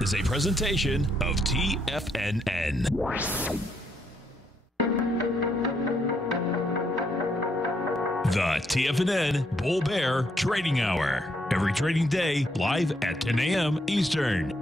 is a presentation of TFNN. The TFNN Bull Bear Trading Hour. Every trading day, live at 10 a.m. Eastern.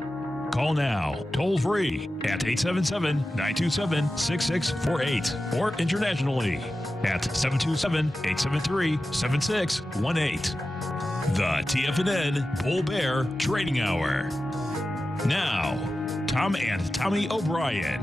Call now, toll free at 877 927 6648 or internationally at 727 873 7618. The TFNN Bull Bear Trading Hour. Now, Tom and Tommy O'Brien.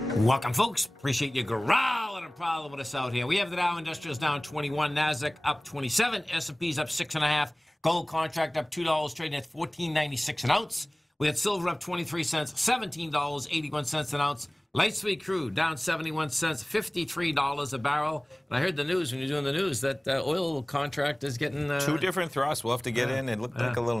Welcome, folks. Appreciate you growling and prowling with us out here. We have the Dow Industrials down 21, Nasdaq up 27, S&P's up six and a half, gold contract up two dollars, trading at 14.96 an ounce. We had silver up 23 cents, $17.81 an ounce. Light sweet crude down 71 cents, $53 a barrel. And I heard the news when you're doing the news that uh, oil contract is getting uh, Two different thrusts. We'll have to get in. It looked like a little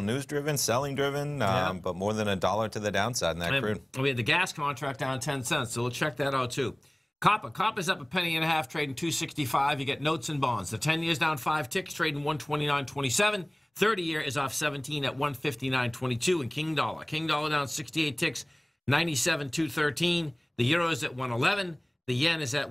news driven, selling driven, um, but more than a dollar to the downside in that And crude. We had the gas contract down 10 cents, so we'll check that out too. Copper. Copper's up a penny and a half, trading 265. You get notes and bonds. The 10 years down five ticks, trading 129.27. 30 year is off 17 at 159.22. And King Dollar. King Dollar down 68 ticks, 97.213. The euro is at 111. The yen is at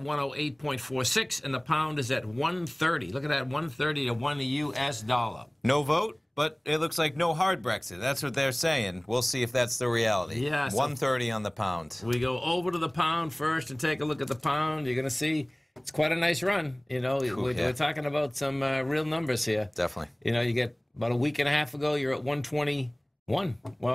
108.46, and the pound is at 130. Look at that, 130 to one U.S. dollar. No vote, but it looks like no hard Brexit. That's what they're saying. We'll see if that's the reality. Yeah, so- 130 on the pound. We go over to the pound first and take a look at the pound. You're going to see it's quite a nice run. You know, we're, yeah. we're talking about some uh, real numbers here. Definitely. You know, you get about a week and a half ago, you're at 121. Well,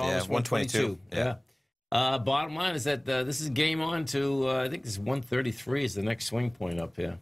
Yeah, almost 122. 122. Yeah. Uh, bottom line is that uh, this is game on to, uh, I think this 133 is the next swing point up here.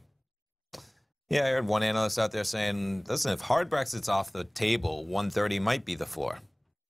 Yeah, I heard one analyst out there saying, listen, if hard Brexit's off the table, 130 might be the floor.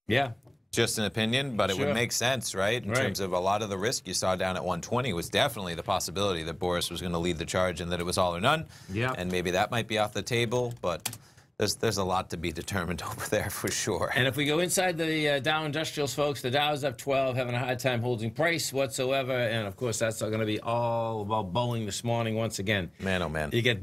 Yeah. Just an opinion, but it would make sense, right? In Right. terms of a lot of the risk you saw down at 120 was definitely the possibility that Boris was going to lead the charge and that it was all or none. Yeah. And maybe that might be off the table, but there's there's a lot to be determined over there for sure. And if we go inside the uh, Dow Industrials, folks, the Dow's up 12, having a hard time holding price whatsoever. And of course, that's going to be all about Boeing this morning once again. man, oh man. You get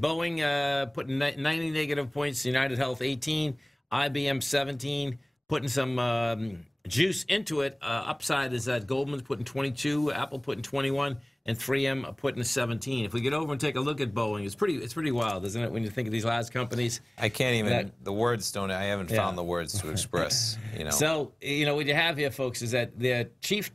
Boeing uh, putting 90 negative points, United Health 18, IBM 17, putting some um, juice into it. Uh, upside is that Goldman's putting 22, Apple putting 21, and 3M are putting 17. If we get over and take a look at Boeing, it's pretty it's pretty wild, isn't it? When you think of these large companies. I can't even. that- the words don't. I haven't Yeah. found the words to express. You know. So you know what you have here, folks, is that the chief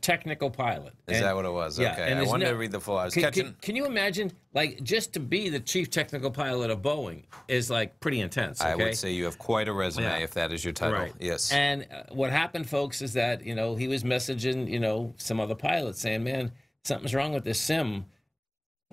technical pilot. is And- that what it was? Yeah, okay. and I wanted no- to read the full. I was Can, catching. can, can you imagine, like, just to be the chief technical pilot of Boeing is like pretty intense. I would say you have quite a resume Yeah. if that is your title. Right. Yes. And uh, what happened, folks, is that you know he was messaging you know some other pilots saying, "Man, something's wrong with this sim."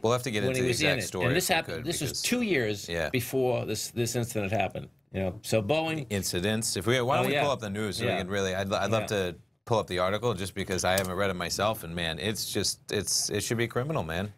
we'll have to get into he the was in story. and this happened. could, this was two years Yeah. before this this incident happened. You know, so Boeing. incidents. If we why don't Oh, we yeah. pull up the news so Yeah. we can really? I'd, I'd love to pull up the article just because I haven't read it myself, and man, it's just it's it should be criminal, man.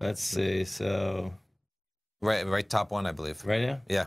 Let's see. So Right, right, top one, I believe. right now, Yeah.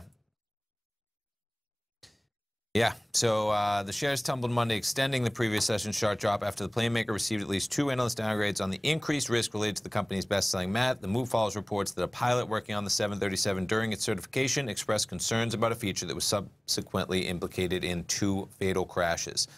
Yeah. So uh, the shares tumbled Monday, extending the previous session's sharp drop after the plane maker received at least two analyst downgrades on the increased risk related to the company's best-selling mat. The move follows reports that a pilot working on the 737 during its certification expressed concerns about a feature that was subsequently implicated in two fatal crashes.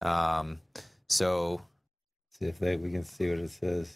Um, so see if they we can see what it says.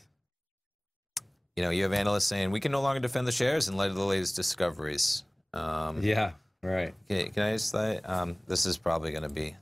you know, you have analysts saying we can no longer defend the shares in light of the latest discoveries. Um, Yeah. Right. Can, can I just say, um, this is probably going to be,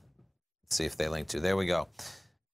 let's see if they link to. There we go.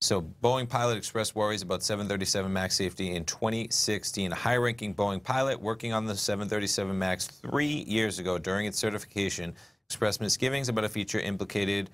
So Boeing pilot expressed worries about 737 MAX safety in 2016. A high-ranking Boeing pilot working on the 737 MAX three years ago during its certification expressed misgivings about a feature implicated,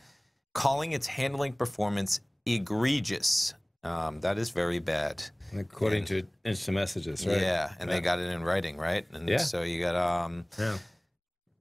calling its handling performance egregious. Um, that is very bad. According to instant messages, right? Yeah, and they got it in writing, right? And Yeah. so you got um, Yeah.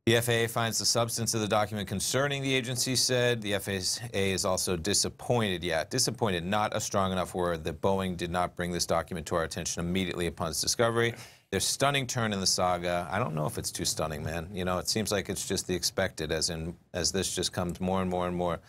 The FAA finds the substance of the document concerning the agency said. The FAA is also disappointed. Yeah, disappointed, not a strong enough word, that Boeing did not bring this document to our attention immediately upon its discovery. Their stunning turn in the saga. I don't know if it's too stunning, man. You know, it seems like it's just the expected, as in as this just comes more and more and more.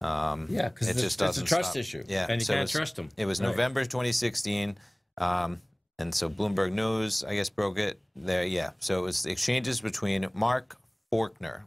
Um, Yeah, because it it's, just it's a trust stop. issue. Yeah, and you so can't it's- trust them. It was Right. November 2016. Um, and so Bloomberg News, I guess, broke it there. Yeah. So it was exchanges between Mark Forkner,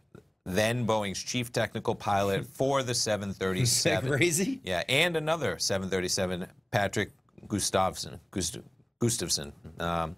then Boeing's chief technical pilot for the 737. crazy? Yeah, and another 737, Patrick Gustavsson. Gust- Gustavsson. Um,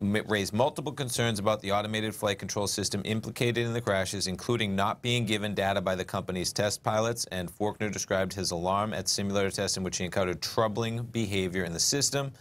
raised multiple concerns about the automated flight control system implicated in the crashes, including not being given data by the company's test pilots. And Faulkner described his alarm at simulator tests in which he encountered troubling behavior in the system.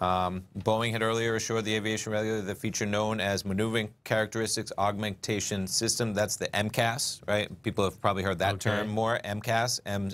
Um, Boeing had earlier assured the aviation regulator the feature known as Maneuvering Characteristics Augmentation System, that's the MCAS, right? People have probably heard that Okay. term more. MCAS M,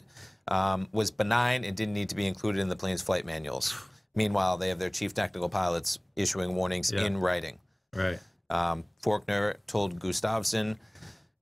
um, was benign and didn't need to be included in the plane's flight manuals. Meanwhile, they have their chief technical pilots issuing warnings Yeah. in writing. Right. Um, Forkner told Gustavsson,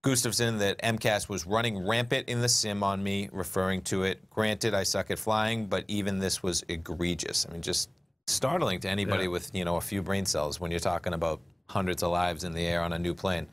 Gustavsson that MCAS was running rampant in the sim on me, referring to it. Granted, I suck at flying, but even this was egregious. I mean, just startling to anybody Yeah. with you know a few brain cells when you're talking about hundreds of lives in the air on a new plane.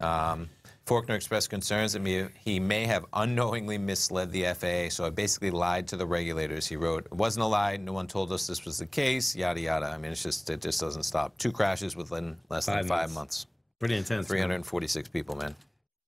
Um, Forkner expressed concerns that he may have unknowingly misled the FAA, so I basically lied to the regulators. He wrote, "It wasn't a lie. No one told us this was the case. Yada yada." I mean, it's just it just doesn't stop. Two crashes within less than Five five months. months. Pretty intense. 346 people, man.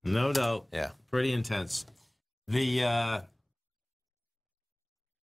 No doubt. Yeah. Pretty intense. The uh,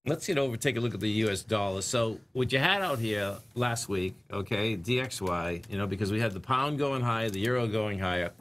let's get over take a look at the U.S. dollar. So what you had out here last week, okay, DXY, you know, because we had the pound going higher, the euro going higher,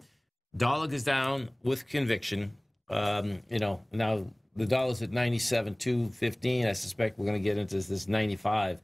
dollar goes down with conviction. Um, you know, now the dollar's at ninety-seven two fifteen. I suspect we're going to get into this, this ninety-five.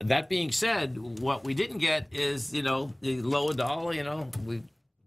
That being said, what we didn't get is you know the lower dollar. You know, we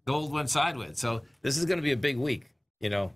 gold went sideways. So this is going to be a big week. You know,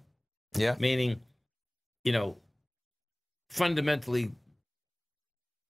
Yeah. meaning, you know, fundamentally,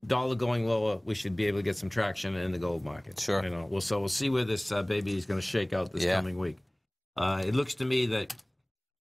dollar going lower, we should be able to get some traction in the gold market. Sure. You know, well, so we'll see where this uh, baby is going to shake out this Yeah. coming week. Uh, it looks to me that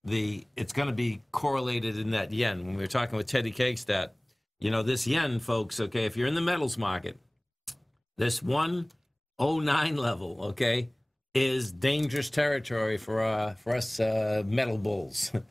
the it's going to be correlated in that yen. When we were talking with Teddy Cakestat, you know, this yen, folks. Okay, if you're in the metals market, this 109 level, okay, is dangerous territory for uh, for us uh, metal bulls.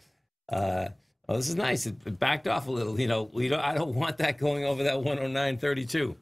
Uh, well, this is nice. It, it backed off a little. You know, we don't. I don't want that going over that 109.32.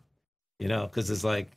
You know, because it's like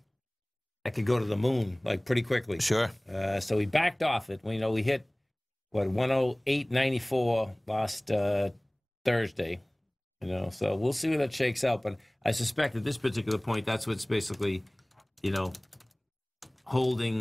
I could go to the moon like pretty quickly. Sure. Uh, so we backed off it. We you know we hit what 108.94 last uh, Thursday. You know, so we'll see where that shakes out. But I suspect at this particular point, that's what's basically, you know, holding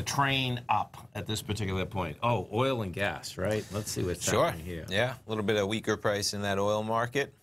the train up at this particular point. Oh, oil and gas, right? Let's see what's Sure. happening here. Yeah. A little bit of weaker price in that oil market.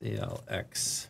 CLX.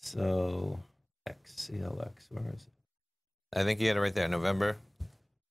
So X CLX. Where is it? I think you had it right there. November.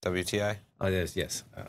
WTI. Oh, there's yes. Uh,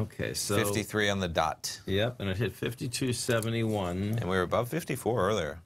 okay, so 53 on the dot. Yep, and it hit 52.71. And we were above 54 earlier.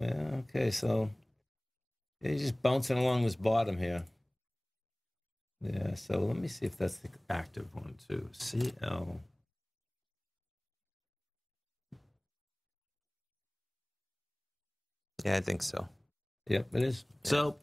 Yeah, okay, so he's just bouncing along this bottom here. Yeah, so let me see if that's the active one too. CL. Yeah, I think so. Yep, it is. So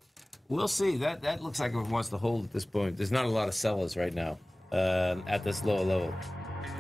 we'll see. That that looks like it wants to hold at this point. There's not a lot of sellers right now um, at this lower level.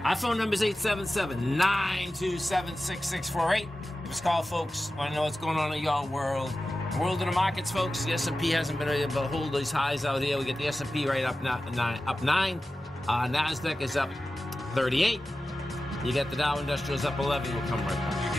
Our phone number is 877 927 6648. Give us a call, folks. Want to know what's going on in your world. World of the markets, folks. The S&P hasn't been able to hold these highs out here. We get the S&P right up ni- nine. Up nine. Uh, Nasdaq is up 38. You get the Dow Industrials up 11. We'll come right back.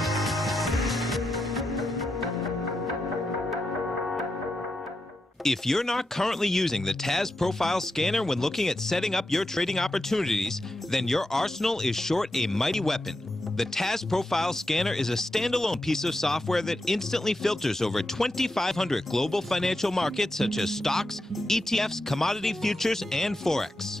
If you're not currently using the TAS Profile Scanner when looking at setting up your trading opportunities, then your arsenal is short a mighty weapon. The TAS Profile Scanner is a standalone piece of software that instantly filters over 2,500 global financial markets such as stocks, ETFs, commodity futures, and Forex.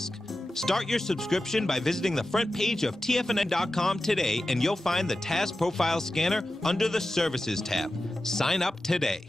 risk. Start your subscription by visiting the front page of TFNN.com today, and you'll find the TAS Profile Scanner under the Services tab. Sign up today.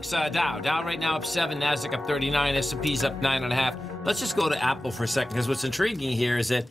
folks. Uh, Dow, Dow right now up seven, Nasdaq up 39, S&P's up nine and a half. Let's just go to Apple for a second because what's intriguing here is that,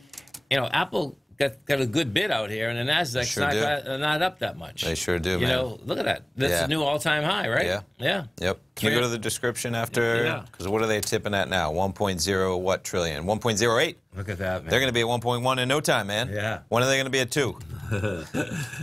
you know, Apple got, got a good bid out here, and the Nasdaq's Sure not, uh, not up that much. They sure do, You man. know, look at that. That's Yeah. a new all-time high, right? Yeah. Yeah. Yep. Can you go to the description after? Yeah. Because what are they tipping at now? 1.0 what trillion? 1.08. Look at that, man. They're going to be at 1.1 in no time, man. Yeah. When are they going to be at 2?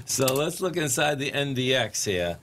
So let's look inside the NDX here,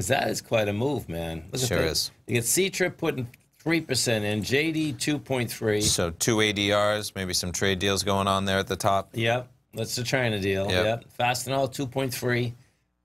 because that is quite a move, man. Look Sure is. You get Ctrip putting 3% in, JD 2.3. So two ADRs, maybe some trade deals going on there at the top. Yep, that's the China deal. Yep. Yep, Fastenal 2.3.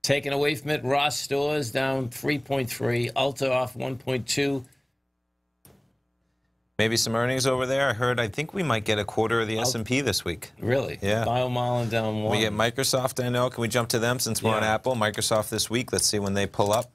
Taken away from it, Ross Stores down 3.3, Ulta off 1.2. Maybe some earnings over there. I heard. I think we might get a quarter of the S&P this week. Really? Yeah. BioMarin down one. We get Microsoft. I know. Can we jump to them since we're on Apple? Microsoft this week. Let's see when they pull up.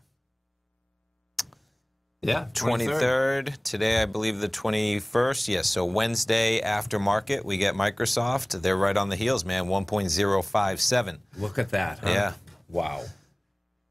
yeah, 23rd. Today, I believe the 21st. Yes. So Wednesday after market, we get Microsoft. They're right on the heels, man. 1.057. Look at that. huh? Yeah. Wow.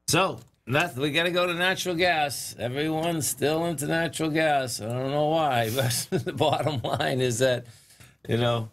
So we got to go to natural gas. Everyone's still into natural gas. I don't know why, but the bottom line is that you know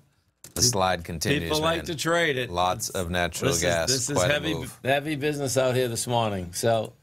The slide continues. people like man. to trade it. Lots of natural this gas. Is, this is Quite a heavy, heavy business out here this morning. So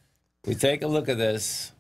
we take a look at this.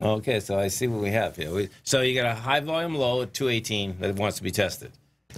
Okay, so I see what we have here. We, so you got a high volume low at 218 that wants to be tested.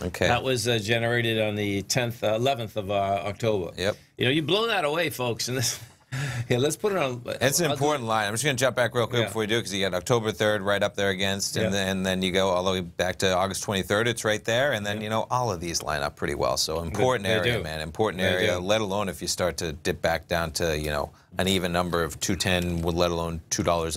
Okay. That was uh, generated on the 10th, uh, 11th of uh, October. Yep. You know, you blow that away, folks. And this, here, let's put it on. It's an I'll important line. I'm just going to jump back real quick Yeah. before we do because you got October 3rd right up there against, and, Yeah. then, and then you go all the way back to August 23rd. It's right there, and then you know all of these line up pretty well. So important they area, do. man. Important They area. do. Let alone if you start to dip back down to you know an even number of 210, with let alone two dollars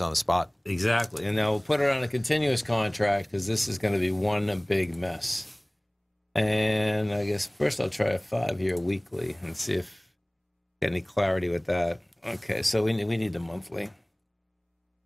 on the spot. Exactly. And now we'll put it on a continuous contract because this is going to be one big mess. And I guess first I'll try a five year weekly and see if get any clarity with that. Okay, so we need, we need the monthly.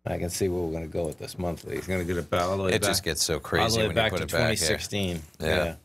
I can see where we're going to go with this monthly. It's going to get it back all the way It back. just gets so all crazy the way when back you to put it back here. 2016. Yeah.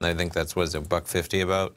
I think that's what is it, buck fifty about,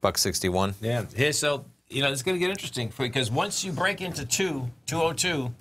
buck sixty one. Yeah. Here, so you know, it's going to get interesting because once you break into two, 202,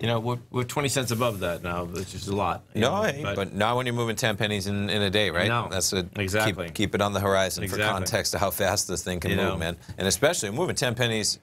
you know, we're, we're 20 cents above that now, which is a lot. No, know, hey, but, not when you're moving 10 pennies in, in a day, right? No, That's a, exactly. Keep, keep it on the horizon Exactly. for context of how fast this thing can You move, know. man. And especially moving 10 pennies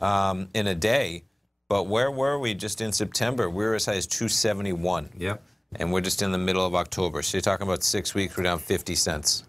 um, in a day. But where were we just in September? We were as high as 271. Yep. And we're just in the middle of October. So you're talking about six weeks, we're down 50 cents.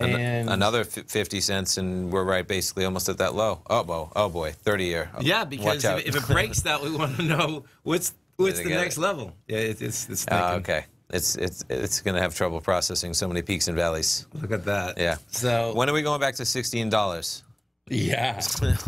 An- another f- 50 cents, and we're right basically almost at that low. Oh, boy, oh boy, 30 year. Yeah, because if, it- if it breaks that, we want to know what's what's the next it. level. Yeah, it, it's it's Ah, thinking. okay. It's it's it's going to have trouble processing so many peaks and valleys. Look at that. Yeah. So When are we going back to sixteen dollars? yeah. so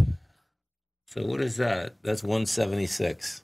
what is that? That's 176.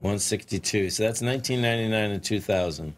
162. So that's 1999 and 2000.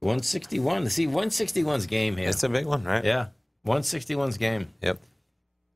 161. See, 161's game here. It's a big one, right? yeah. 161's game. Yep.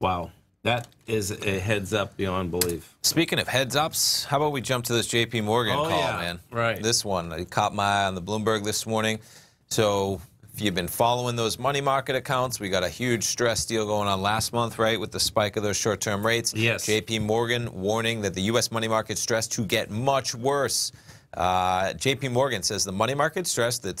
Wow. That is a heads up beyond belief. Speaking of heads ups, how about we jump to this J.P. Morgan Oh, call, yeah. man? Right. This one, I caught my eye on the Bloomberg this morning. So if you've been following those money market accounts, we got a huge stress deal going on last month, right, with the spike of those short-term rates. Yes. J.P. Morgan warning that the U.S. money market stress to get much worse. Uh, JP Morgan says the money market stress that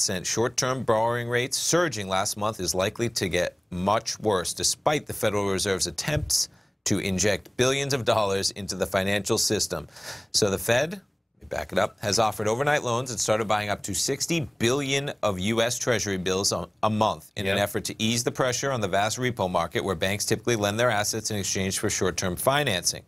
sent short term borrowing rates surging last month is likely to get much worse, despite the Federal Reserve's attempts to inject billions of dollars into the financial system. So the Fed, let me back it up, has offered overnight loans and started buying up to 60 billion of U.S. Treasury bills a, a month in an effort to ease the pressure on the vast repo market where banks typically lend their assets in exchange for short term financing.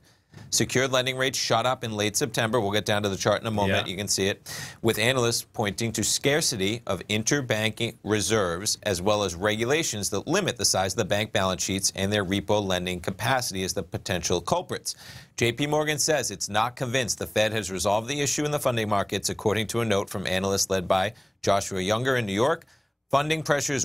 Secured lending rates shot up in late September. We'll get down to the chart in a moment. Yeah. You can see it. With analysts pointing to scarcity of interbank reserves as well as regulations that limit the size of the bank balance sheets and their repo lending capacity as the potential culprits. JP Morgan says it's not convinced the Fed has resolved the issue in the funding markets, according to a note from analysts led by Joshua Younger in New York. Funding pressures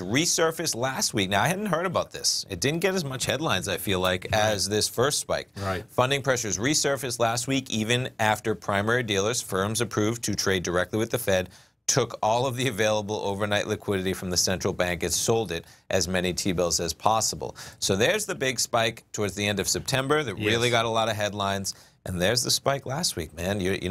resurfaced last week. Now, I hadn't heard about this. It didn't get as much headlines, I feel like, as this first spike. Right. Funding pressures resurfaced last week, even after primary dealers, firms approved to trade directly with the Fed, took all of the available overnight liquidity from the central bank and sold it as many T-bills as possible. So there's the big spike towards the end of September that Yes. really got a lot of headlines. And there's the spike last week, man. You're, you're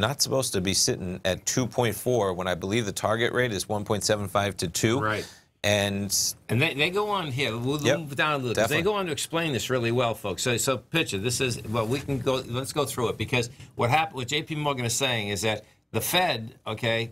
not supposed to be sitting at 2.4 when I believe the target rate is 1.75 to 2. Right. And And they, they go on here. We'll Yep, move down a little. definitely. They go on to explain this really well, folks. So, so picture this is well, we can go. Let's go through it because what happened, what J.P. Morgan is saying is that the Fed, okay,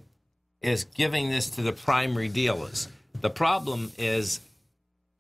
is giving this to the primary dealers. The problem is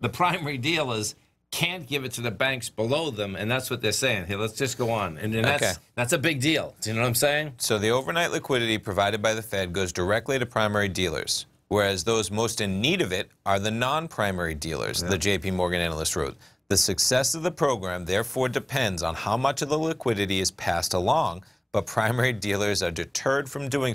the primary dealers can't give it to the banks below them, and that's what they're saying. Here, let's just go on, and, and that's Okay. that's a big deal. Do you know what I'm saying? So the overnight liquidity provided by the Fed goes directly to primary dealers, whereas those most in need of it are the non-primary dealers, the JP Morgan analyst wrote. The success of the program therefore depends on how much of the liquidity is passed along, but primary dealers are deterred from doing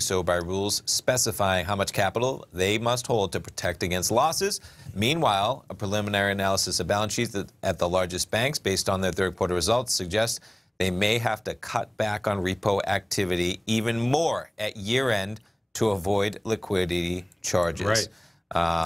so by rules specifying how much capital they must hold to protect against losses. Meanwhile, a preliminary analysis of balance sheets at- the largest banks based on their third quarter results suggests they may have to cut back on repo activity even more at year end to avoid liquidity charges. Right.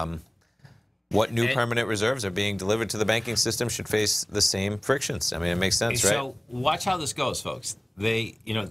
Um, what new And- permanent reserves are being delivered to the banking system should face the same frictions. I mean, it makes sense, right? So watch how this goes, folks. They, you know,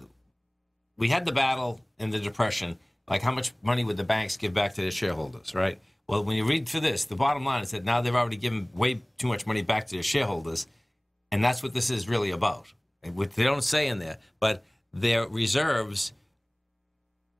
we had the battle in the depression. Like, how much money would the banks give back to their shareholders, right? Well, when you read through this, the bottom line is that now they've already given way too much money back to their shareholders, and that's what this is really about. What They don't say in there, but their reserves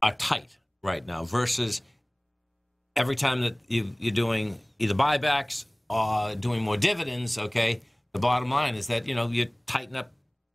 are tight right now versus every time that you, you're doing either buybacks or doing more dividends, okay, the bottom line is that, you know, you tighten up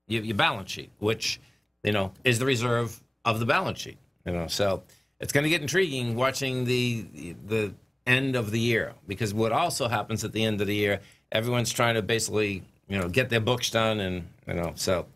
your, your balance sheet, which, you know, is the reserve of the balance sheet, you know. So it's going to get intriguing watching the, the end of the year because what also happens at the end of the year, everyone's trying to basically, you know, get their books done and, you know, so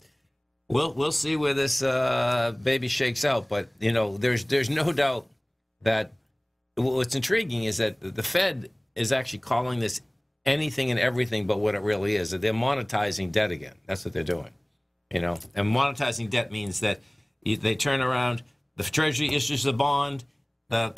we'll, we'll see where this uh, baby shakes out. But, you know, there's, there's no doubt that what's intriguing is that the Fed is actually calling this anything and everything but what it really is. That they're monetizing debt again. That's what they're doing. You know, and monetizing debt means that they turn around. The Treasury issues the bond. The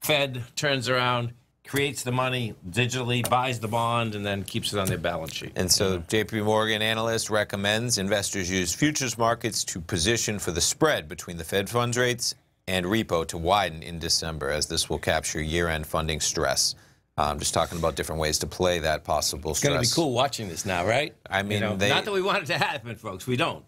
Fed turns around creates the money digitally, buys the bond, and then keeps it on their balance sheet. And so, JP Morgan analyst recommends investors use futures markets to position for the spread between the Fed funds rates and repo to widen in December, as this will capture year end funding stress. I'm just talking about different ways to play that possible It's going to be cool watching this now, right? I mean, You know, they- not that we want it to happen, folks. We don't.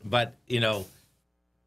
But, you know,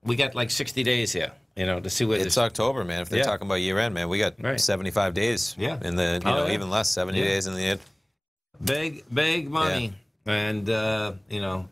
we got like 60 days here, you know, to see what It's. October, man. If they're Yeah. talking about year end, man, we got Right. 75 days. Yeah. In the, you Oh, know, yeah. even less, 70 Yeah. days in the end. Big, big money. And, uh, you know,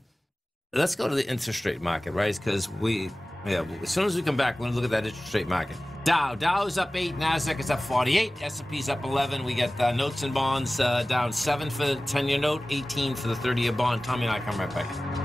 let's go to the interest rate market, right? Because we, yeah, as soon as we come back, we're going to look at that interest rate market. Dow, Dow's up eight, Nasdaq is up 48, S&P's up 11. We got uh, notes and bonds uh, down seven for the 10-year note, 18 for the 30-year bond. Tommy and I come right back.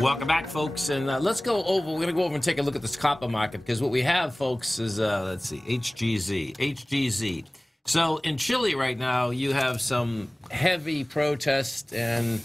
Welcome back, folks, and uh, let's go over. We're going to go over and take a look at this copper market because what we have, folks, is uh, let's see, HGZ, HGZ. So in Chile right now, you have some heavy protest and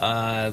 uh,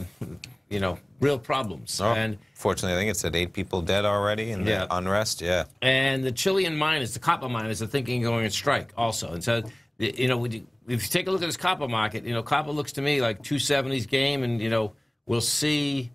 you know real problems, Oh, and fortunately, I think it said eight people dead already in Yeah. the unrest. Yeah. and the Chilean miners, the copper miners, are thinking of going on strike also. And so, you know, if you take a look at this copper market, you know, copper looks to me like 270s game, and you know, we'll see.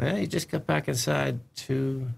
Well, you just got back inside to.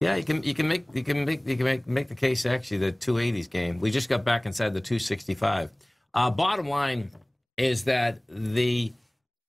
Yeah, you can you can make you can make you can make make the case actually the 280s game. We just got back inside the 265. Uh, bottom line is that the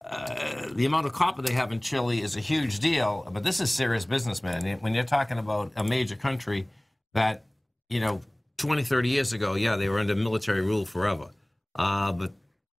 uh, the amount of copper they have in Chile is a huge deal, but this is serious business, man. When you're talking about a major country that, you know, 20, 30 years ago, yeah, they were under military rule forever. Uh, but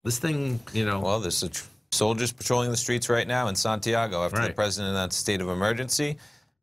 this thing, you know. Well, there's tr- soldiers patrolling the streets right now in Santiago after Right. the president announced state of emergency.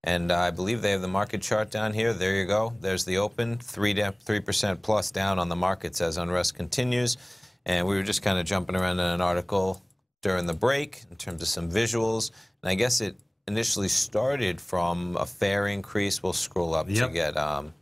And uh, I believe they have the market chart down here. There you go. There's the open, three three percent plus down on the markets as unrest continues. And we were just kind of jumping around in an article during the break in terms of some visuals. And I guess it initially started from a fare increase. We'll scroll up Yep. to get. Um,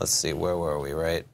let's see, where were we? Right.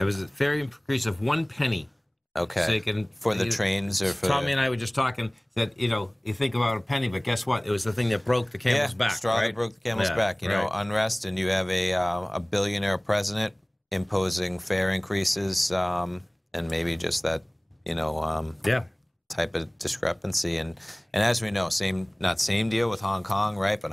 It was a fair increase of one penny. Okay. So you can- for the you- trains or for Tommy and I were just talking that, you know, you think about a penny, but guess what? It was the thing that broke the camel's yeah, back. straw right? that broke the camel's Yeah, back. You know, unrest, and you have a uh, a billionaire president imposing fare increases, um, and maybe just that, you know, um, yeah. type of discrepancy. And and as we know, same not same deal with Hong Kong, right? But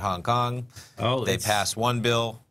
Hong Kong, Oh, they pass one bill,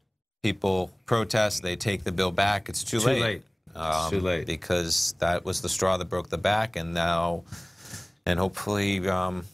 people protest, they take the bill back. It's too, Too late. Um, too late. because that was the straw that broke the back, and now, and hopefully. Um,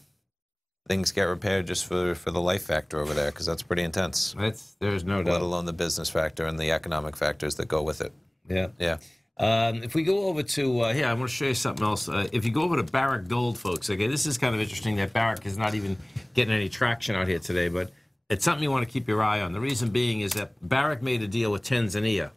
Things get repaired just for, for the life factor over there because that's pretty intense That's, there's no let doubt. Let alone the business factor and the economic factors that go with it. Yeah. Yeah. Um, if we go over to uh, here, I want to show you something else. Uh, if you go over to Barrick Gold, folks, okay, this is kind of interesting that Barrick is not even getting any traction out here today, but it's something you want to keep your eye on. The reason being is that Barrick made a deal with Tanzania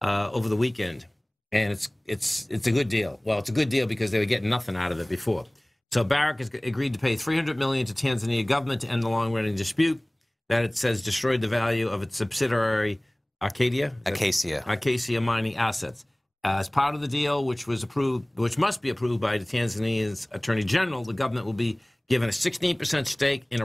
uh, over the weekend, and it's it's it's a good deal. Well, it's a good deal because they were getting nothing out of it before. So Barrick has agreed to pay 300 million to Tanzania government to end the long-running dispute that it says destroyed the value of its subsidiary Arcadia. Acacia. Acacia mining assets. As part of the deal, which was approved, which must be approved by the Tanzania's Attorney General, the government will be given a 16% stake in a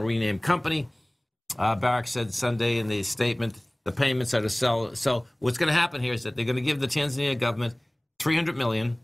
renamed company. Uh, Barrick said Sunday in the statement the payments are to sell. So what's going to happen here is that they're going to give the Tanzania government 300 million,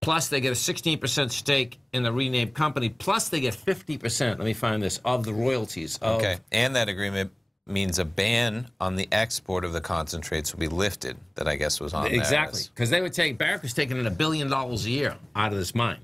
plus they get a 16% stake in the renamed company, plus they get 50%. Let me find this of the royalties. Of, Okay. And that agreement means a ban on the export of the concentrates will be lifted. That I guess was on Exactly, because they would take Barrick was taking in a billion dollars a year out of this mine,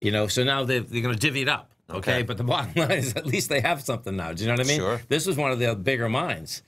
you know. So now they're, they're going to divvy it up, okay? Okay. But the bottom line is, at least they have something now. Do you know what I mean? Sure. This was one of the bigger mines.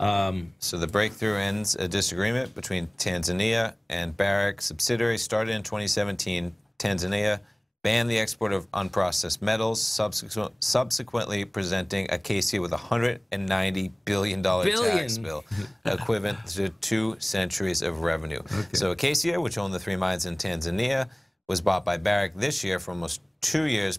Um, so the breakthrough ends a disagreement between Tanzania and Barrick. Subsidiary started in 2017. Tanzania banned the export of unprocessed metals, subsequent, subsequently presenting Acacia with a $190 billion tax bill, equivalent to two centuries of revenue. So Acacia, which owned the three mines in Tanzania, was bought by Barrick this year. For almost two years,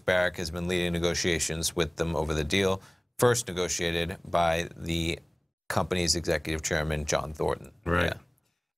Barrick has been leading negotiations with them over the deal, first negotiated by the company's executive chairman, John Thornton. Right. Yeah.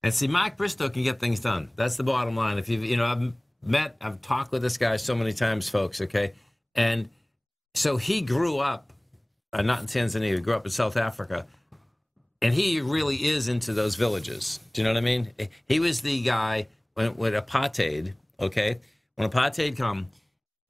And see, Mike Bristow can get things done. That's the bottom line. If you you know, I've met, I've talked with this guy so many times, folks. Okay, and so he grew up, uh, not in Tanzania. He grew up in South Africa, and he really is into those villages. Do you know what I mean? He was the guy when when apartheid. Okay, when apartheid come,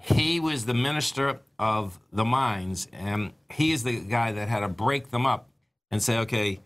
he was the minister of the mines, and he is the guy that had to break them up and say, okay,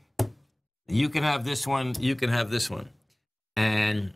you can have this one, you can have this one. And,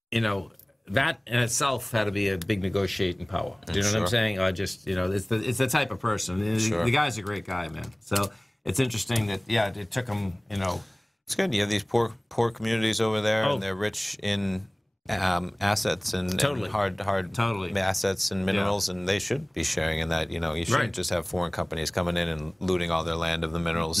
you know, that in itself had to be a big negotiating power. Do you know what I'm saying? I just, you know, it's the, it's the type of person. Sure. The guy's a great guy, man. So it's interesting that, yeah, it took him, you know, It's good. You have these poor poor communities over there, Oh. and they're rich in um, assets and, and hard hard Totally. assets and minerals, and they should be sharing in that. You know, you shouldn't Right. just have foreign companies coming in and looting all their land of the minerals.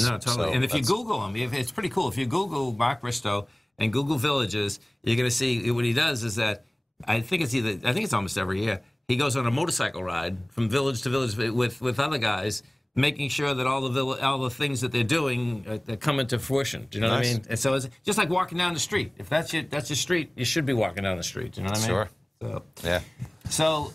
No, totally. So and if you Google him, if, it's pretty cool. If you Google Mark Bristow and Google villages, you're going to see what he does is that I think it's either I think it's almost every year he goes on a motorcycle ride from village to village with with other guys, making sure that all the all the things that they're doing uh, they come into fruition. Do you know what I mean? And so it's just like walking down the street. If that's your that's your street, you should be walking down the street. Do you know what I mean? Sure. So, yeah. so,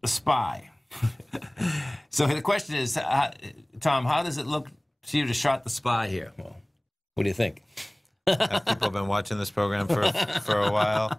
the spy. so the question is, uh, Tom, how does it look to you to shot the spy here? Well, what do you think? Have people been watching this program for for a while?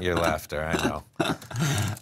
Your laughter, I know.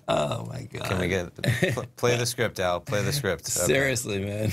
Oh my God. Can we get pl- play the script, Al? Play the script. Okay. Seriously, man.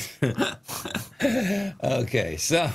okay, so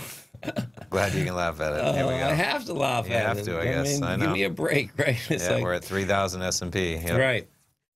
Glad you can laugh at it. Here we uh, I have to laugh You at have to, I guess. mean, I Give me a break, right? It's Yeah, like- we're at 3,000 S and P. Right.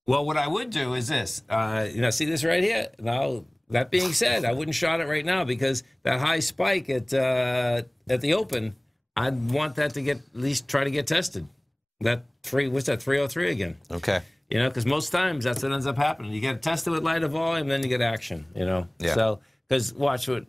Well, what I would do is this. Uh, you know, see this right here. Now, that being said, I wouldn't shot it right now because that high spike at uh, at the open, I'd want that to get at least try to get tested. That three, what's that? Three hundred three again. Okay. You know, because most times that's what ends up happening. You get tested with lighter volume, then you get action. You know. Yeah. So, because watch what.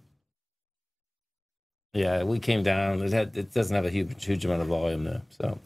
Yeah, we came down. It had. It doesn't have a huge, huge amount of volume there. So.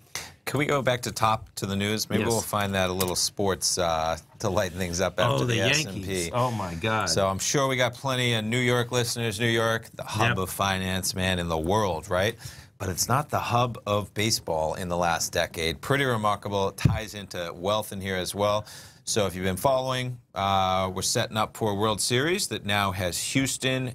Can we go back to top to the news? Maybe Yes. we'll find that a little sports uh, to lighten things up after oh, the, the, S&P. Oh my God. So I'm sure we got plenty of New York listeners. New York, the hub Yep. of finance, man, in the world, right? But it's not the hub of baseball in the last decade. Pretty remarkable. It ties into wealth in here as well. So if you've been following, uh, we're setting up for a World Series that now has Houston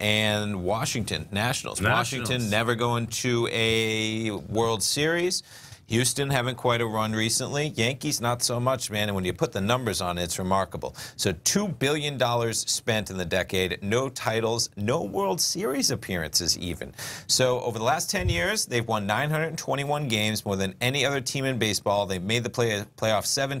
and Washington Nationals. Nationals. Washington never going to a World Series. Houston haven't quite a run recently. Yankees not so much, man. And when you put the numbers on it, it's remarkable. So two billion dollars spent in the decade, no titles, no World Series appearances even. So over the last 10 years, they've won 921 games, more than any other team in baseball. They've made the play playoffs seven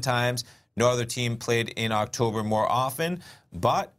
times. No other team played in October more often, but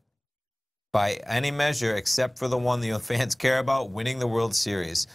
by any measure except for the one the fans care about, winning the World Series.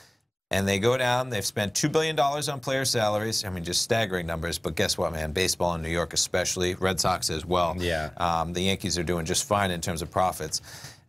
And they go down. They've spent $2 billion on player salaries. I mean, just staggering numbers. But guess what, man? Baseball in New York, especially, Red Sox as well. Yeah. Um, the Yankees are doing just fine in terms of profits.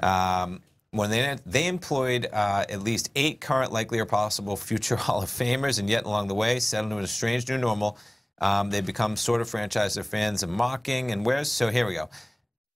Um, when they they employed uh, at least eight current, likely or possible future Hall of Famers, and yet along the way settled into a strange new normal. Um, they become sort of franchise their fans and mocking. And where's so here we go.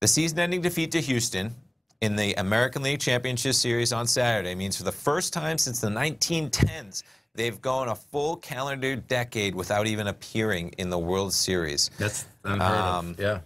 The season-ending defeat to Houston in the American League Championship Series on Saturday means for the first time since the 1910s, they've gone a full calendar decade without even appearing in the World Series. That's unheard Um, of. Yeah.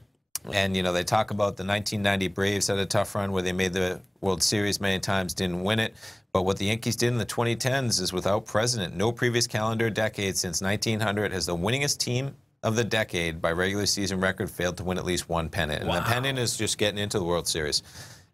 And, you know, they talk about the 1990 Braves had a tough run where they made the World Series many times, didn't win it. But what the Yankees did in the 2010s is without precedent. No previous calendar decade since 1900 has the winningest team of the decade by regular season record failed to win at least one pennant. And the pennant is just getting into the World Series.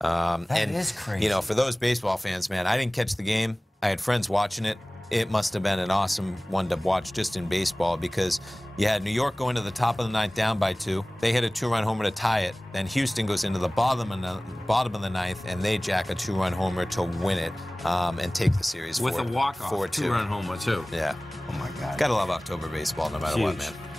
Um, That and, is crazy. You know, for those baseball fans, man, I didn't catch the game. I had friends watching it. It must have been an awesome one to watch just in baseball because you had New York going to the top of the ninth down by two. They hit a two-run homer to tie it. Then Houston goes into the bottom of the bottom of the ninth and they jack a two-run homer to win it um, and take the series With four, a walk-off, four two. two-run homer, too. Yeah, Oh, my God. gotta love October baseball no matter what, man.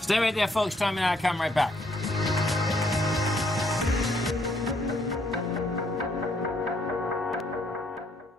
Stay right there, folks. Tommy and I come right back.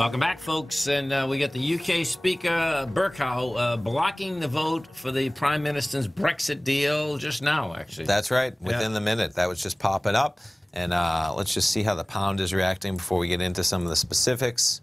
Welcome back, folks. And uh, we got the UK Speaker Bercow uh, blocking the vote for the Prime Minister's Brexit deal just now, actually. That's right. Within Yeah. the minute, that was just popping up. And uh, let's just see how the pound is reacting before we get into some of the specifics.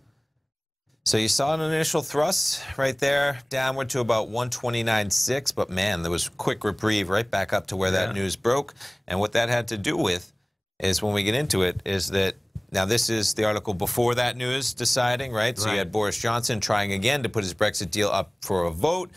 So you saw an initial thrust right there, downward to about 129.6, but man, there was quick reprieve right back up to where that Yeah. news broke. And what that had to do with is when we get into it, is that now this is the article before that news deciding, right? So you had Boris Johnson trying again to put his Brexit deal up for a vote.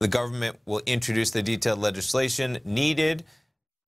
The government will introduce the detailed legislation needed,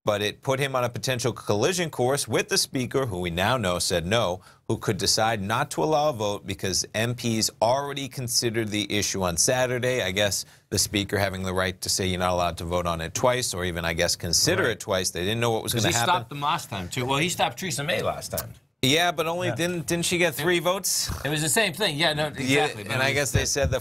but it put him on a potential collision course with the Speaker, who we now know said no, who could decide not to allow a vote because MPs already considered the issue on Saturday. I guess the Speaker having the right to say you're not allowed to vote on it twice, or even, I guess, consider Right. it twice. They didn't know what was Because going he to happen. he stopped them last time, too. Well, he stopped Theresa May last time. Yeah, but only didn't didn't she get three votes? It was the same thing. Yeah, no, exactly. Yeah, and I guess they said the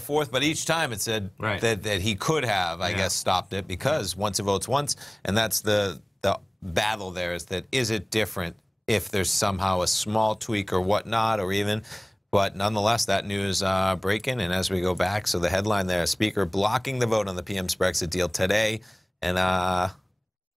fourth, but each time it said Right. that, that he could have, I Yeah. guess, stopped it because once it votes once, and that's the the battle there is that is it different if there's somehow a small tweak or whatnot, or even, but nonetheless, that news uh, breaking. And as we go back, so the headline there: Speaker blocking the vote on the PM's Brexit deal today, and. uh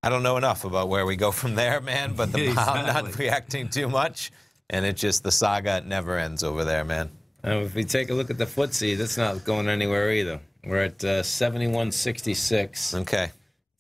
I don't know enough about where we go from there, man, but the pound not reacting too much. And it's just, the saga never ends over there, man. Uh, if we take a look at the footsie, that's not going anywhere either. We're at uh, 71.66. Okay.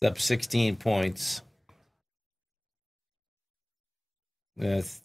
It's up 16 points. It's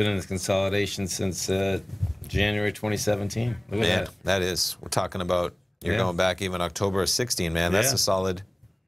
been in this consolidation since uh, January 2017. Look at Man, that. that is. We're talking about. You're Yeah. going back even October of 16, man. That's Yeah. a solid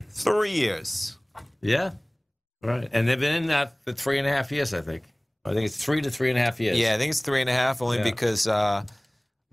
three years. Yeah. Right. And they've been in that for three and a half years, I think. I think it's three to three and a half years. Yeah, I think it's three and a half, only Yeah. because uh,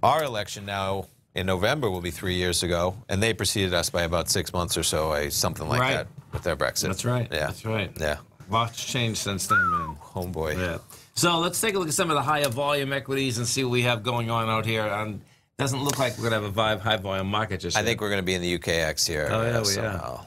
our election now in November will be three years ago, and they preceded us by about six months or so, eh, something like Right. that, with their Brexit. That's right. Yeah. That's right. Yeah. Lots changed since then, man. Homeboy. Yeah. So let's take a look at some of the higher volume equities and see what we have going on out here. And doesn't look like we're gonna have a vibe high volume market just yet. I yet. think we're going to be in the UKX here. Oh, yeah, uh, we are. somehow.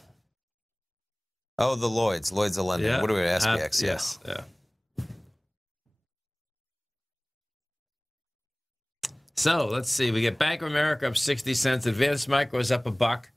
Oh, the Lloyds. Lloyds of London. Yeah. What are we at? Uh, SPX? yeah. yes. Yeah. So let's see. We get Bank of America up sixty cents. Advanced Micro is up a buck.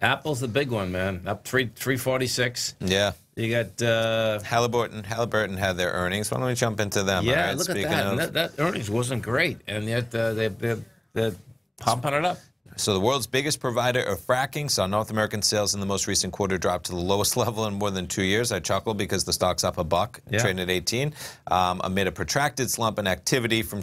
Apple's the big one, man. Up three three forty six. Yeah. You got uh, Halliburton. Halliburton had their earnings. Why don't we jump into them? yeah. right? look at that. of- that. That earnings wasn't great, and yet uh, they they they're pumping it up. So the world's biggest provider of fracking saw North American sales in the most recent quarter drop to the lowest level in more than two years. I chuckle because the stock's up a buck, Yeah. trading at 18, um, amid a protracted slump in activity from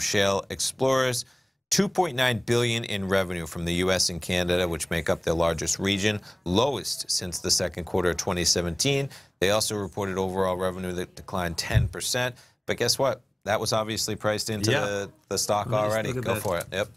shale explorers. 2.9 billion in revenue from the U.S. and Canada, which make up their largest region, lowest since the second quarter of 2017. They also reported overall revenue that declined 10%. But guess what? that was obviously priced into Yeah. the, the stock already. Go that. for it. Yep.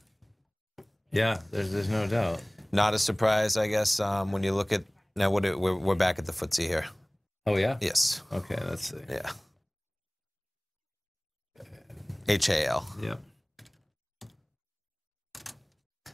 Yeah, there's there's no doubt. Not a surprise, I guess, um, when you look at now. What do- we're, we're back at the footsie here. Oh yeah. Yes. Okay, let's see. Yeah. HAL. Yep.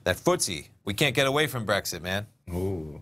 That footsie. We can't get away from Brexit, man. Ooh.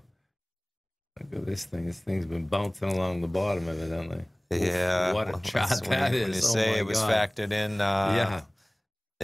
Look at this thing. This thing's been bouncing along the bottom, evidently. Oof, Yeah. What a well, when that you, is. When you Oh say it was God. factored in. Uh, yeah.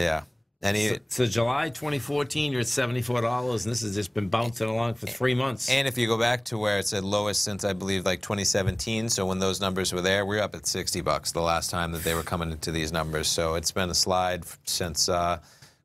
Yeah. And he, So, so July 2014, you're at $74, and this has just been bouncing along for three months. And if you go back to where it's at lowest since I believe like 2017, so when those numbers were there, we are up at 60 bucks the last time that they were coming into these numbers. So it's been a slide since uh,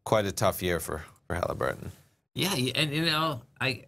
quite a tough year for for Halliburton. Yeah, and you know, I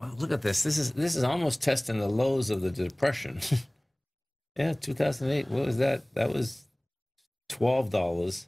well, look at this. This is this is almost testing the lows of the depression. yeah, 2008. What was that? That was twelve dollars.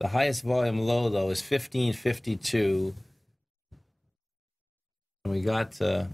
The highest volume low though is 1552, and we got uh,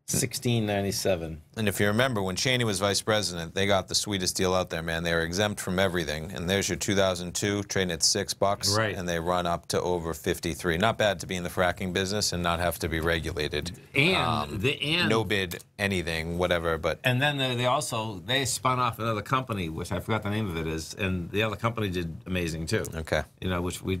1697. And if you remember, when Cheney was vice president, they got the sweetest deal out there, man. They were exempt from everything. And there's your 2002 trading at six bucks, Right. and they run up to over 53. Not bad to be in the fracking business and not have to be regulated. And the and Um, No bid, anything, whatever. But And then they, they also they spun off another company, which I forgot the name of it is, and the other company did amazing too. okay, You know, which we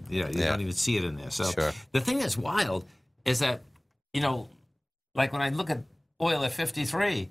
yeah you Yeah. don't even see it in there. So Sure. the thing that's wild is that you know, like when I look at oil at 53,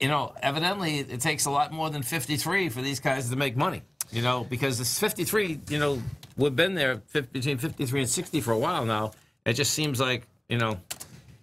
you know, evidently it takes a lot more than 53 for these guys to make money. You know, because it's 53. You know, we've been there between 53 and 60 for a while now. It just seems like you know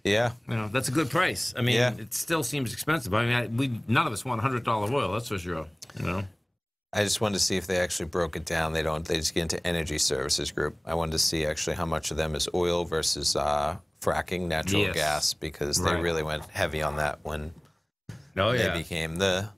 yeah, you know, that's a good price. I mean, Yeah. it still seems expensive. I mean, I, we none of us want hundred dollar oil. That's for sure. You know. I just wanted to see if they actually broke it down. They don't. They just get into energy services group. I wanted to see actually how much of them is oil versus uh, fracking natural Yes. gas because Right. they really went heavy on that when Oh they became the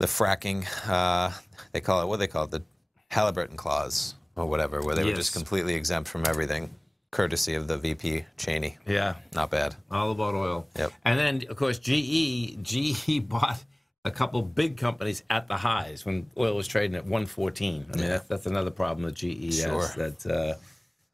the fracking. Uh, they call it what they call it the Halliburton clause or whatever, where they were just completely exempt from everything, courtesy of the VP Cheney. yeah, Not bad. all about oil. Yep. And then of course GE GE bought a couple big companies at the highs when oil was trading at 114. I mean, Yeah. that's, that's another problem that GE Sure. has. That uh,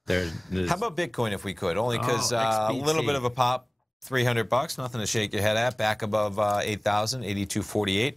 there- there's How about Bitcoin if we could? Only because Oh, uh, a little bit of a pop, 300 bucks, nothing to shake your head at. Back above uh, 8,000, 82.48.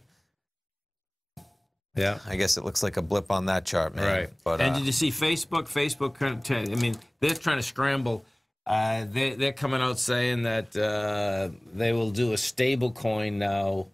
yeah. I guess it looks like a blip on that chart, man. Right. But and uh, did you see Facebook? Facebook, kind I mean, they're trying to scramble. Uh, they, they're coming out saying that uh, they will do a stable coin now.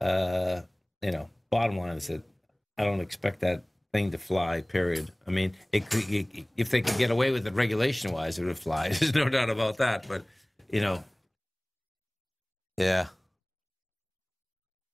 Uh, you know, bottom line is that I don't expect that thing to fly, period. I mean, it, it, if they could get away with it regulation wise, it would fly. There's no doubt about that. But, you know, yeah,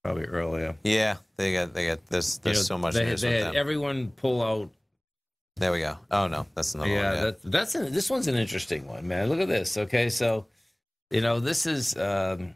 probably earlier. yeah, they got they got there's You there's know, so much they, they had them. everyone pull out there we go. Oh no, that's another yeah, one. Yeah, that, that's an, this one's an interesting one, man. Look at this. Okay, so you know this is um,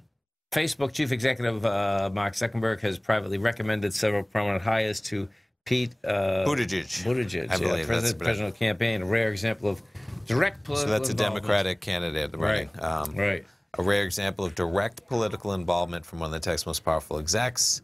Facebook chief executive uh, Mark Zuckerberg has privately recommended several prominent hires to Pete uh, Buttigieg. Buttigieg, I yeah, believe that's president, presidential campaign, a rare example of direct So political. that's a involvement. Democratic candidate running. Right. Um, right? A rare example of direct political involvement from one of the tech's most powerful execs.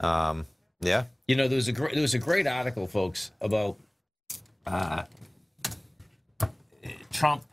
Um, yeah, You know, there was a great there was a great article, folks, about uh, Trump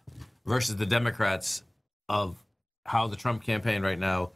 versus the Democrats of how the Trump campaign right now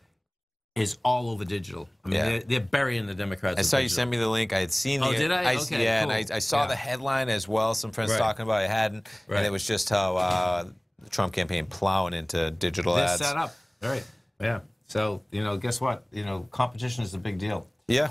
is all over digital. I mean, Yeah. they're, they're burying the Democrats. I with saw you digital. sent me the link. I had seen the. Oh, did I? s- Okay, yeah, and I. I saw Yeah. the headline as well. Some friends Right. talking about it. I hadn't, Right. and it was just how uh, the Trump campaign plowing into digital They're ads. set up. All right. Yeah. So you know, guess what? You know, competition is a big deal. Yeah,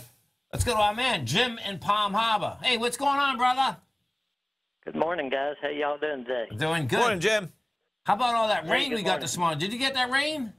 Let's go to our man Jim in Palm Harbor. Hey, what's going on, brother? Good morning, guys. How y'all doing today? Doing good. morning, Jim. How about all that Hey, rain good we got this morning? Did you get that rain?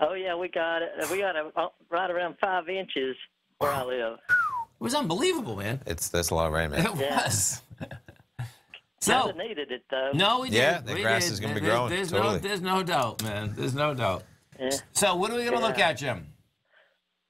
Oh yeah, we got it. We got a, uh, right around five inches where I live. It was unbelievable, man. It's there's a lot of rain, man. It Yeah. was. Kinda so needed it though. no, we did. Yeah, the We grass did. is gonna be There's- growing, There's totally. no, there's no doubt, man. There's no doubt. Yeah. So what are we gonna look at, Jim?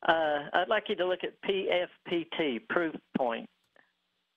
Uh, I'd like you to look at PFPT, Proof Point.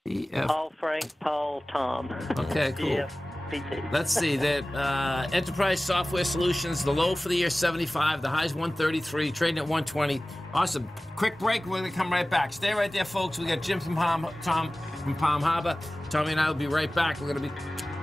PF. Paul, Frank, Paul, Tom. Okay, cool. PF, PT. Let's see that uh, enterprise software solutions. The low for the year 75. The high's 133. Trading at 120. Awesome. Quick break. We're gonna come right back. Stay right there, folks. We got Jim from Palm, Tom from Palm Harbor. Tommy and I will be right back. We're gonna be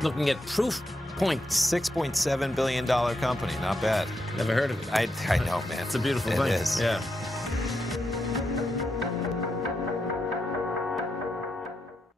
looking at proof points. $6.7 billion company. Not bad. Never heard of it. I, I know, man. It's a beautiful It thing. is. Yeah.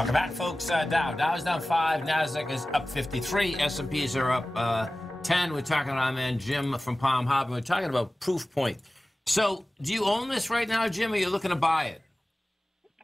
Welcome back, folks. Uh, Dow. Dow is down five. Nasdaq is up 53. S&Ps are up uh, 10. We're talking about man Jim from Palm Harbor. We're talking about Proofpoint. So, do you own this right now, Jim? Or are you looking to buy it?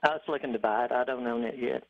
I was looking to buy it. I don't own it yet.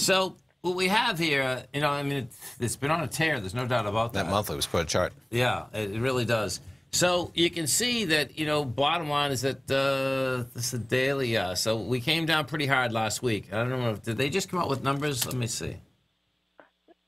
So, what we have here, you know, I mean, it's, it's been on a tear. There's no doubt about that. That monthly was quite a chart. Yeah, it it really does. So you can see that, you know, bottom line is that uh, this is a daily. Uh, so we came down pretty hard last week. I don't know if did they just come out with numbers? Let me see.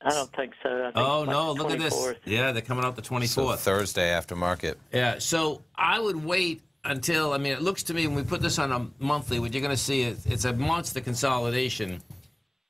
I don't think so. I think Oh no, the look at this. Yeah, they're coming out the 24th. So. Thursday after market. Yeah, so I would wait until I mean it looks to me when we put this on a monthly, what you're going to see is it's a monster consolidation,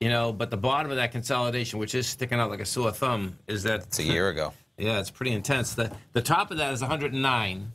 you know. But the bottom of that consolidation, which is sticking out like a sore thumb, is that It's a year ago. Yeah, it's pretty intense. The the top of that is 109,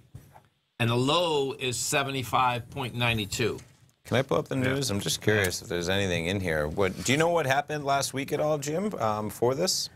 and the low is 75.92. Can I pull up the news? I'm just curious if there's anything in here. What do you know what happened last week at all, Jim? Um, for this?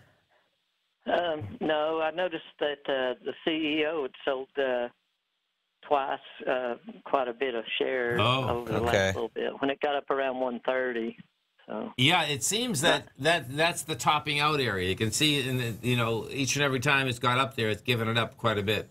Um, no, I noticed that uh, the CEO had sold uh, twice uh, quite a bit of shares Oh, over the okay. last little bit. When it got up around 130, so Yeah, it seems that, that that's the topping out area. You can see in the, you know each and every time it's got up there, it's given it up quite a bit.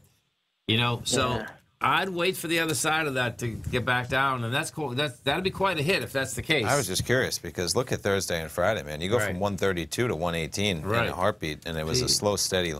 You know, so Yeah. I'd wait for the other side of that to get back down, and that's cool. That's that'd be quite a hit if that's the case. I was just curious because look at Thursday and Friday, man. You go Right. from 132 to 118 in a heartbeat, and it was a slow, steady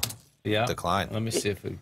yeah. decline. Let me see if we.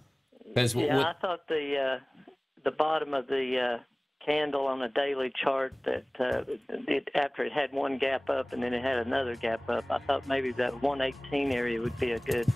Yeah, what, I thought the uh, the bottom of the uh, candle on a daily chart that uh, it after it had one gap up and then it had another gap up, I thought maybe that 118 area would be a good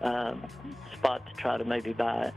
um, spot to try to maybe buy it.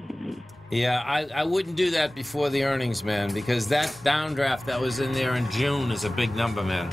Yeah, I, I wouldn't do that before the earnings, man, because that downdraft that was in there in June is a big number, man.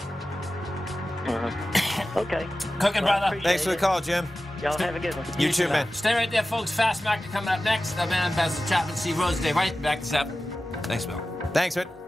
Okay. Cooking, Well, brother. Thanks for the call, Jim. Y'all have a good one. You too, man. Stay right there, folks. Fast Mac coming up next. The man, Basil Chapman, Steve Rhodes. Day. right back to seven. Thanks, Bill. Thanks, man.